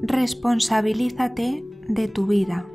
Responsabilízate de tu vida.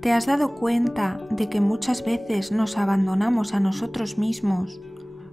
¿Te has dado cuenta de que muchas veces nos abandonamos a nosotros mismos,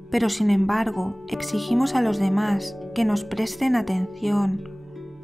pero sin embargo exigimos a los demás que nos presten atención,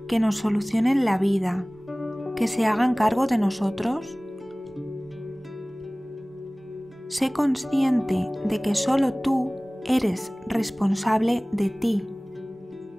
que nos solucionen la vida, que se hagan cargo de nosotros? Sé consciente de que solo tú eres responsable de ti,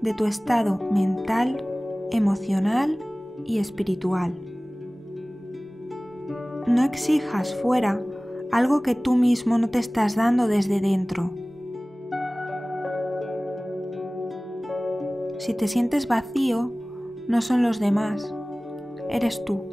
de tu estado mental, emocional y espiritual. No exijas fuera algo que tú mismo no te estás dando desde dentro. Si te sientes vacío, no son los demás, eres tú.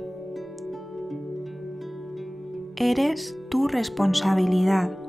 Eres tu responsabilidad.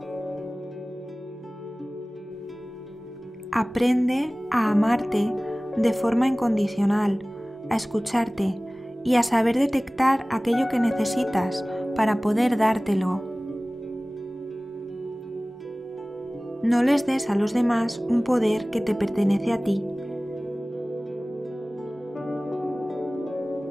Aprende a amarte de forma incondicional, a escucharte y a saber detectar aquello que necesitas para poder dártelo. No les des a los demás un poder que te pertenece a ti.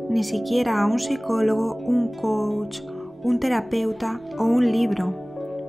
Ni siquiera a un psicólogo, un coach, un terapeuta o un libro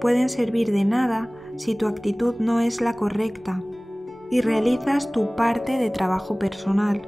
pueden servir de nada si tu actitud no es la correcta y realizas tu parte de trabajo personal,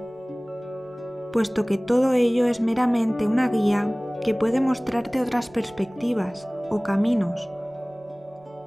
puesto que todo ello es meramente una guía que puede mostrarte otras perspectivas o caminos,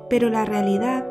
pero la realidad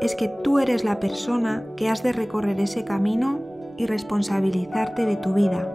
es que tú eres la persona que has de recorrer ese camino y responsabilizarte de tu vida.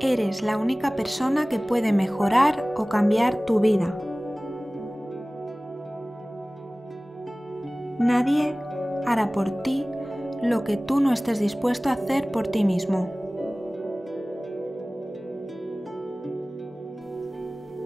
Eres la única persona que puede mejorar o cambiar tu vida. Nadie hará por ti lo que tú no estés dispuesto a hacer por ti mismo.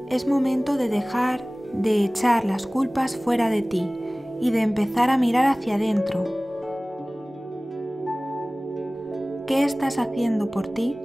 Es momento de dejar de echar las culpas fuera de ti y de empezar a mirar hacia adentro. ¿Qué estás haciendo por ti?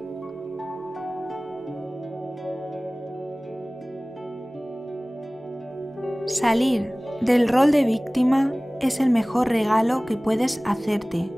Salir del rol de víctima es el mejor regalo que puedes hacerte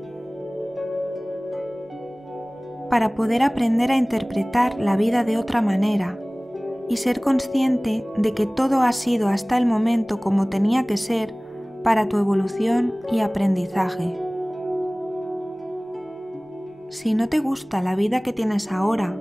para poder aprender a interpretar la vida de otra manera y ser consciente de que todo ha sido hasta el momento como tenía que ser para tu evolución y aprendizaje. Si no te gusta la vida que tienes ahora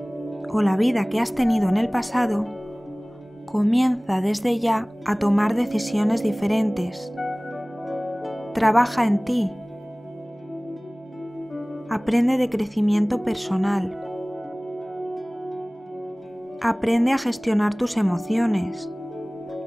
o la vida que has tenido en el pasado, comienza desde ya a tomar decisiones diferentes Trabaja en ti. Aprende de crecimiento personal. Aprende a gestionar tus emociones,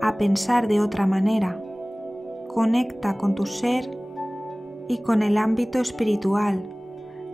a pensar de otra manera. Conecta con tu ser y con el ámbito espiritual,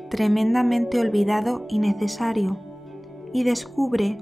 tremendamente olvidado y necesario, y descubre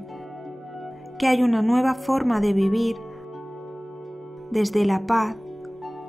que hay una nueva forma de vivir desde la paz,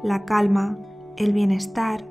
la calma el bienestar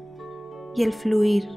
y el fluir.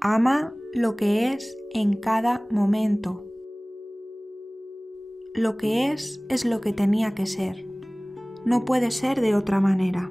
Ama lo que es en cada momento. Lo que es es lo que tenía que ser. No puede ser de otra manera.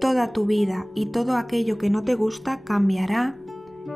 Toda tu vida y todo aquello que no te gusta cambiará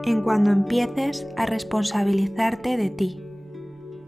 en cuando empieces a responsabilizarte de ti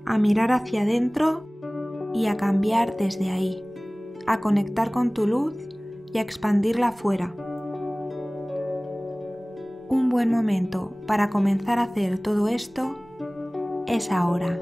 a mirar hacia adentro y a cambiar desde ahí, a conectar con tu luz y a expandirla fuera. Un buen momento para comenzar a hacer todo esto es ahora.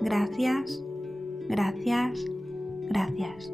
Gracias, gracias, gracias.